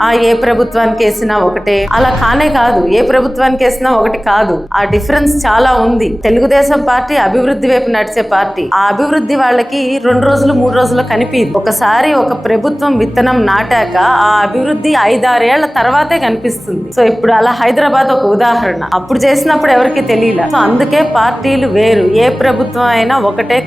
ఆ ఏ ప్రభుత్వానికి వేసినా ఒకటే. అలా కానే కాదు ఏ ప్రభుత్వానికి వేసినా ఒకటి కాదు. ఆ డిఫరెన్స్ చాలా ఉంది. తెలుగుదేశం పార్టీ అభివృద్ధి వైపు నడిచే పార్టీ. ఆ అభివృద్ధి వాళ్ళకి రెండు రోజులు మూడు రోజులు కనిపించదు ఒకసారి ఒక ప్రభుత్వం విత్తనం నాటాక ఆ అభివృద్ధి ఐదారేళ్ళ తర్వాతే కనిపిస్తుంది. సో ఇప్పుడు అలా హైదరాబాద్ ఒక ఉదాహరణ. అప్పుడు చేసినప్పుడు ఎవరికి తెలియలే. సో అందుకే పార్టీలు వేరు. ఏ ప్రభుత్వం అయినా ఒకటే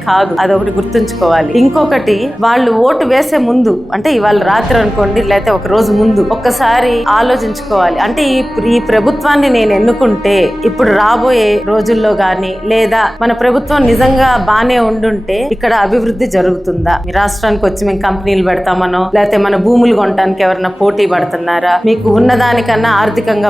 కాదు. అది ఒకటి గుర్తుంచుకోవాలి. ఇంకొకటి వాళ్ళు ఓటు వేసే ముందు అంటే ఇవాళ రాత్రి అనుకోండి లేకపోతే ఒక రోజు ముందు ఒక్కసారి ఆలోచించుకోవాలి. అంటే ఈ ఈ ప్రభుత్వాన్ని నేను ఎన్నుకుంటే ఇప్పుడు రాబోయే రోజుల్లో గాని లేదా మన ప్రభుత్వం నిజంగా బానే ఉండుంటే ఇక్కడ అభివృద్ధి జరుగుతుందా? మీ రాష్ట్రానికి వచ్చి మేము కంపెనీలు పెడతామనో లేకపోతే మన భూములు కొనడానికి ఎవరన్నా పోటీ పడుతున్నారా? మీకు ఉన్నదానికన్నా ఆర్థికంగా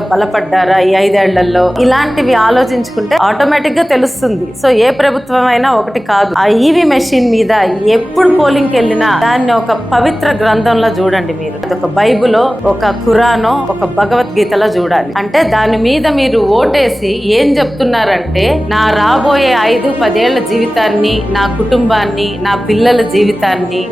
బలపడ్డారా ఈ ఐదేళ్ళలో? ఇలాంటివి ఆలోచించుకుంటే ఆటోమేటిక్గా తెలుస్తుంది. సో ఏ ప్రభుత్వం అయినా ఒకటి కాదు. ఆ ఈవీ మెషిన్ మీద ఎప్పుడు పోలింగ్కి వెళ్ళినా దాన్ని ఒక పవిత్ర గ్రంథంలో చూడండి మీరు. అదొక బైబులో ఒక ఖురానో ఒక భగవద్గీతలో చూడాలి. అంటే దాని మీద మీరు ఓటేసి ఏం చెప్తున్నారంటే నా రాబోయే ఐదు పదేళ్ళ జీవితాన్ని నా కుటుంబాన్ని నా పిల్లల జీవితాన్ని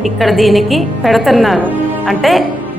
ఇక్కడ దీనికి పెడుతున్నాను అంటే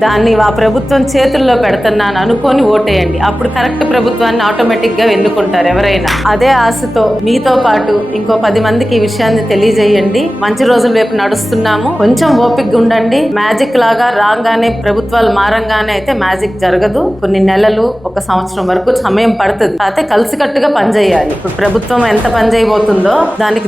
దాన్ని ఆ ప్రభుత్వం చేతుల్లో పెడుతున్నాను అనుకొని ఓటేయండి. అప్పుడు కరెక్ట్ ప్రభుత్వాన్ని ఆటోమేటిక్గా ఎన్నుకుంటారు ఎవరైనా. అదే ఆశతో మీతో పాటు ఇంకో పది మందికి ఈ విషయాన్ని తెలియజేయండి. మంచి రోజుల వైపు నడుస్తున్నాము. కొంచెం ఓపిక్గా ఉండండి. మ్యాజిక్ లాగా రాగానే ప్రభుత్వాలు మారంగానే అయితే మ్యాజిక్ జరగదు. కొన్ని నెలలు ఒక సంవత్సరం వరకు సమయం పడుతుంది. అయితే కలిసికట్టుగా పనిచేయాలి. ఇప్పుడు ప్రభుత్వం ఎంత పనిచేయబోతుందో దానికి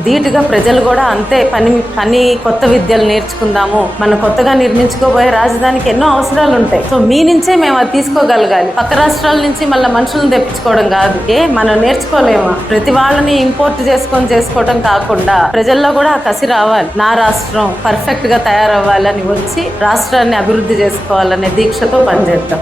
ధీటుగా ప్రజలు కూడా అంతే పని పని కొత్త విద్యలు నేర్చుకుందాము. మనం కొత్తగా నిర్మించుకోబోయే రాజధానికి ఎన్నో అవసరాలు ఉంటాయి సో మీ నుంచే మేము అది తీసుకోగలగాలి. పక్క రాష్ట్రాల నుంచి మళ్ళీ మనుషులను తెప్పించుకోవడం కాదు. ఏ మనం నేర్చుకోలేమా? ప్రతి వాళ్ళని ఇంపోర్ట్ చేసుకొని చేసుకోవడం కాకుండా ప్రజల్లో కూడా ఆ కసి రావాలి. నా రాష్ట్రం పర్ఫెక్ట్గా తయారవ్వాలని వచ్చి రాష్ట్రాన్ని అభివృద్ధి చేసుకోవాలనే దీక్షతో పనిచేద్దాం.